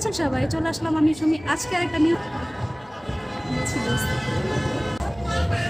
আছেন সবাই, চলে আসলাম আমি সুমি। আজকে একটা নিউ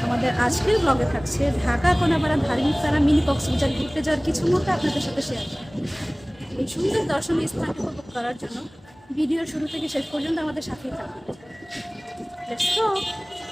আমাদের আজকের ব্লগে থাকছে ঢাকা কোনাপাড়া ধার্মিক তারা মিনি কক্সবাজার ঘুরতে যাওয়ার কিছু মুহূর্ত আপনাদের সাথে শেয়ার এই সুন্দর দর্শনীয় স্থানটি উপভোগ করার জন্য ভিডিওর শুরু থেকে শেষ পর্যন্ত আমাদের সাথেই go!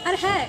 আর হ্যাঁ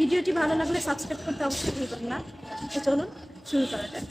ভিডিওটি ভালো লাগলে সাবস্ক্রাইব করতে অবশ্যই ভুলবেন না। চলুন, শুরু করা যাক।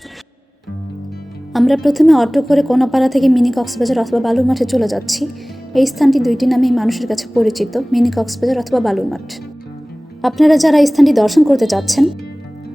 আমরা প্রথমে অটো করে কোনাপাড়া থেকে মিনি কক্সবাজার অথবা বালুর মাঠে চলে যাচ্ছি। এই স্থানটি দুইটি নামেই মানুষের কাছে পরিচিত মিনি কক্সবাজার অথবা বালুর মাঠ। আপনারা যারা এই স্থানটি দর্শন করতে চাচ্ছেন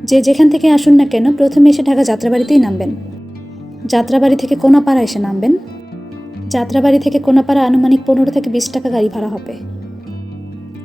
যে যেখান থেকে আসুন না কেন, প্রথমে এসে ঢাকা যাত্রাবাড়িতেই নামবেন। যাত্রাবাড়ি থেকে কোনাপাড়া এসে নামবেন। যাত্রাবাড়ি থেকে কোনাপাড়া আনুমানিক পনেরো থেকে বিশ টাকা গাড়ি ভাড়া হবে।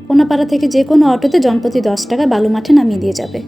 কোনাপাড়া থেকে যে কোনো অটোতে জনপ্রতি দশ টাকা বালু মাঠে নামিয়ে দিয়ে যাবে।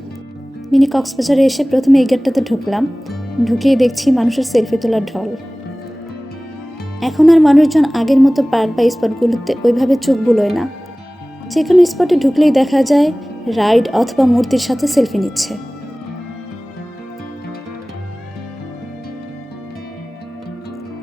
মিনি কক্সবাজারে এসে প্রথমে এই গেটটাতে ঢুকলাম। ঢুকিয়ে দেখছি মানুষের সেলফি তোলার ঢল। এখন আর মানুষজন আগের মতো পার্ক বা স্পটগুলোতে ওইভাবে চোখ বুলোয় না। যে কোনো স্পটে ঢুকলেই দেখা যায় রাইড অথবা মূর্তির সাথে সেলফি নিচ্ছে।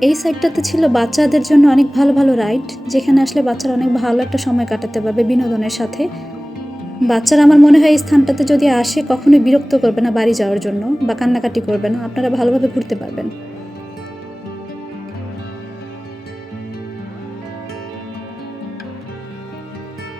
এই সাইডটাতে ছিল বাচ্চাদের জন্য অনেক ভালো ভালো রাইড যেখানে আসলে বাচ্চারা অনেক ভালো একটা সময় কাটাতে পারবে বিনোদনের সাথে। বাচ্চারা আমার মনে হয় এই স্থানটাতে যদি আসে, কখনোই বিরক্ত করবে না বাড়ি যাওয়ার জন্য বা কান্নাকাটি করবে না। আপনারা ভালোভাবে ঘুরতে পারবেন।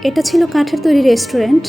এটা ছিল কাঠের তৈরি রেস্টুরেন্ট।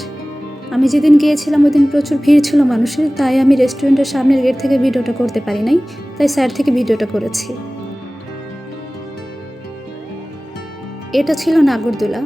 আমি যেদিন গিয়েছিলাম ওই দিন প্রচুর ভিড় ছিল মানুষের, তাই আমি রেস্টুরেন্টের সামনের গেট থেকে ভিডিওটা করতে পারি নাই, তাই স্যার থেকে ভিডিওটা করেছি। এটা ছিল নাগরদোলা।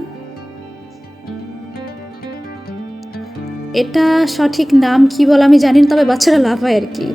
এটা সঠিক নাম কি বলে? আমি জানি না, তবে বাচ্চারা লাফায় আর কি।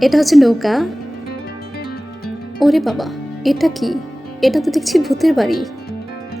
এটা হচ্ছে নৌকা। ওরে বাবা, এটা কি? এটা তো দেখছি ভূতের বাড়ি।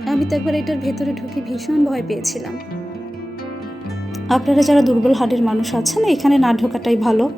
আমি তো একবার এটার ভেতরে ঢুকে ভীষণ ভয় পেয়েছিলাম। আপনারা যারা দুর্বল হাড়ের মানুষ আছেন, এখানে না ঢোকাটাই ভালো।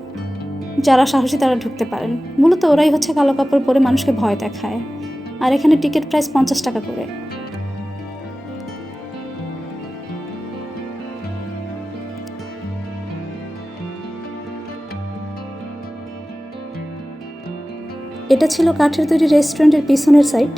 যারা সাহসী, তারা ঢুকতে পারেন। মূলত ওরাই হচ্ছে কালো কাপড় পরে মানুষকে ভয় দেখায়। আর এখানে টিকিট প্রাইস পঞ্চাশ টাকা করে। এটা ছিল কাঠের তৈরি রেস্টুরেন্টের পিছনের সাইড।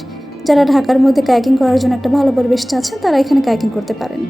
যারা ঢাকার মধ্যে কাইকিং করার জন্য একটা ভালো পরিবেশ চাচ্ছেন, তারা এখানে কাইকিং করতে পারেন।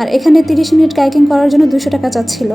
আর এখানে তিরিশ মিনিট কাইকিং করার জন্য দুশো টাকা চাচ্ছিল।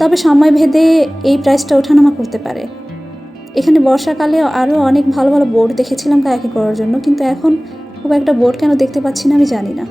তবে সময় ভেদে এই প্রাইসটা ওঠানামা করতে পারে। এখানে বর্ষাকালে আরও অনেক ভালো ভালো বোর্ড দেখেছিলাম কায়াকিং করার জন্য, কিন্তু এখন খুব একটা বোর্ড কেন দেখতে পাচ্ছি না আমি জানি না।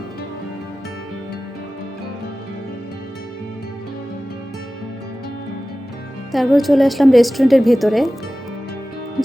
তারপর চলে আসলাম রেস্টুরেন্টের ভেতরে।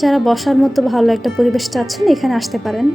যারা বসার মতো ভালো একটা পরিবেশ চাচ্ছেন এখানে আসতে পারেন।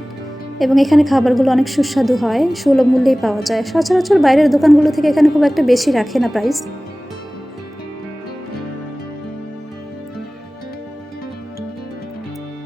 এবং এখানে খাবারগুলো অনেক সুস্বাদু হয়, সুলভ মূল্যেই পাওয়া যায়। সচরাচর বাইরের দোকানগুলো থেকে এখানে খুব একটা বেশি রাখে না প্রাইস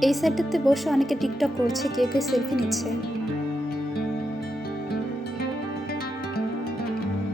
এই সাইডটাতে বসে অনেকে টিকটক করছে, কেউ কেউ সেলফি নিচ্ছে।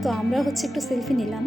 তো আমরা হচ্ছে একটু সেলফি নিলাম।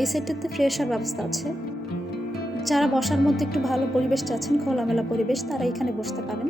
এই সাইডটাতে ফ্রেশ হওয়ার ব্যবস্থা আছে। যারা বসার মধ্যে একটু ভালো পরিবেশ চাচ্ছেন খোলামেলা পরিবেশ, তারা এখানে বসতে পারেন।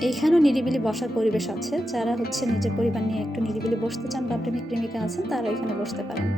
এইখানেও নিরিবিলি বসার পরিবেশ আছে। যারা হচ্ছে নিজের পরিবার নিয়ে একটু নিরিবিলি বসতে চান বা প্রেমিক প্রেমিকা আছেন, তারা এখানে বসতে পারেন।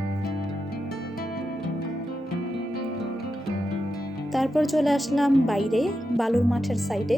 তারপর চলে আসলাম বাইরে, বালুর মাঠের সাইডে।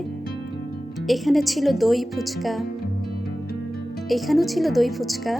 এখানে ছিল দই ফুচকা। এখানেও ছিল দই ফুচকা।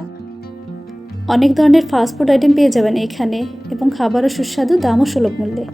অনেক ধরনের ফাস্টফুড আইটেম পেয়ে যাবেন এখানে এবং খাবারও সুস্বাদু, দামও সুলভ মূল্যে।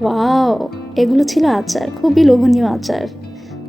ওয়াও, এগুলো ছিল আচার, খুবই লোভনীয় আচার।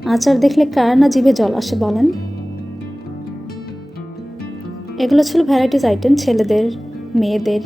আচার দেখলে কার না জিভে জল আসে বলেন? এগুলো ছিল ভ্যারাইটিস আইটেম ছেলেদের, মেয়েদের।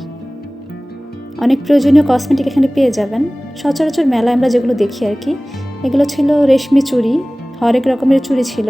অনেক প্রয়োজনীয় কসমেটিক এখানে পেয়ে যাবেন। সচরাচর মেলায় আমরা যেগুলো দেখি আর কি, এগুলো ছিল রেশমি চুড়ি, হরেক রকমের চুড়ি ছিল।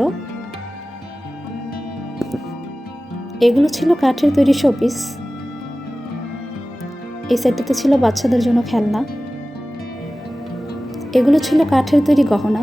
এগুলো ছিল কাঠের তৈরি শোপিস। এই সেটটাতে ছিল বাচ্চাদের জন্য খেলনা। এগুলো ছিল কাঠের তৈরি গহনা।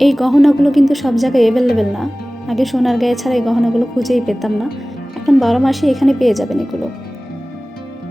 এই গহনাগুলো কিন্তু সব জায়গায় অ্যাভেলেবেল না। আগে সোনার গায়ে ছাড়া এই গহনাগুলো খুঁজেই পেতাম না। এখন বারো মাসে এখানে পেয়ে যাবেন এগুলো।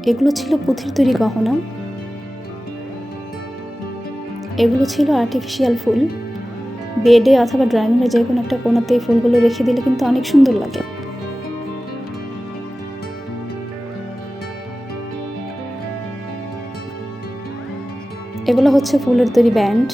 এগুলো ছিল পুঁথির তৈরি গহনা। এগুলো ছিল আর্টিফিশিয়াল ফুল। বেডে অথবা ড্রয়িং রুমে যে কোনো একটা কোনাতে এই ফুলগুলো রেখে দিলে কিন্তু অনেক সুন্দর লাগে। এগুলো হচ্ছে ফুলের তৈরি ব্যান্ড।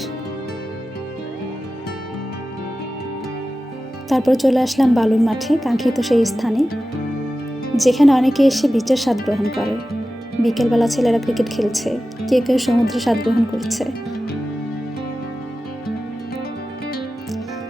তারপর চলে আসলাম বালুর মাঠে, কাঙ্ক্ষিত সেই স্থানে, যেখানে অনেকে এসে বিচের স্বাদ গ্রহণ করে। বিকেলবেলা ছেলেরা ক্রিকেট খেলছে, কেউ কেউ সমুদ্রে স্বাদ গ্রহণ করছে।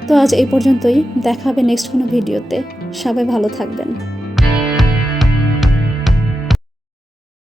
তো আজ এই পর্যন্তই, দেখা হবে নেক্সট কোনো ভিডিওতে। সবাই ভালো থাকবেন।